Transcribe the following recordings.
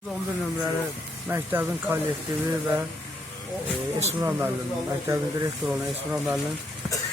11 nömrəli məktəbin kollektivi və e, Esmira müəllim, məktəbin direktoru olan Esmira müəllim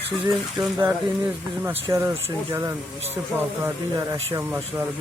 sizin göndərdiyiniz bizim əsgərlər üçün gələn isti paltar, digər əşya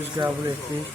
biz qəbul etdik.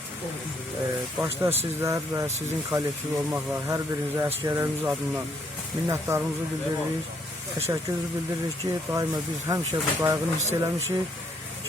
E, başda sizlər və sizin kollektiv olmaqla hər birinizə əsgərlərimiz adından minnətdarımızı bildiririk. Təşəkkürümüzü bildiririk ki, daima biz həmişə bu qayğını hiss eləmişik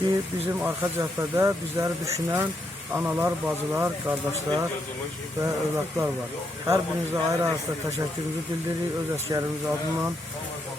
ki, bizim arxa cəbhədə bizləri düşünən analar, bacılar, qardaşlar və övladlar var. Hər birinizə ayrı-ayrı təşəkkürümüzü bildiririk öz əsgərimiz adından.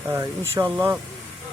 Ə, inşallah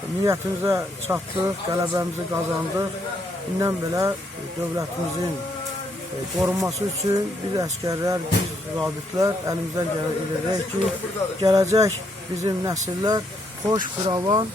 niyyətimizə çatdıq, qələbəmizi qazandıq. İndən belə dövlətimizin e, qorunması üçün biz əskərlər, biz zabitlər əlimizdən gələn edəcək ki, gələcək bizim nəsillər xoş, firavan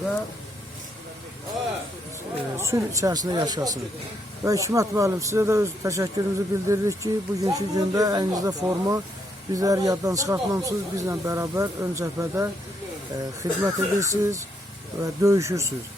və e, sülh içərisində yaşasın. Və Hikmət müəllim sizə də öz təşəkkürümüzü bildiririk ki, bugünkü gündə əlinizdə forma bizləri yaddan çıxartmamısınız. Bizlə bərabər ön cəbhədə e, xidmət edirsiniz və döyüşürsünüz.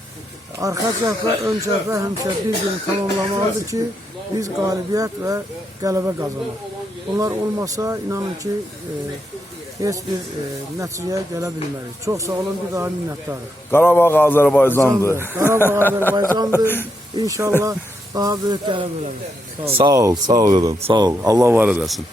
Arxa cəbhə, ön cəbhə həmişə bir-birini tamamlamalıdır ki, biz qalibiyyət və qələbə qazanaq. Bunlar olmasa inanın ki, e, heç bir e, nəticəyə gələ bilmərik. Çox sağ olun, bir daha minnətdarıq. Qarabağ Azərbaycandır. Qarabağ Azərbaycandır. İnşallah daha böyük qələbələr. Sağ ol, sağ ol qadın, sağ ol. Allah var eləsin.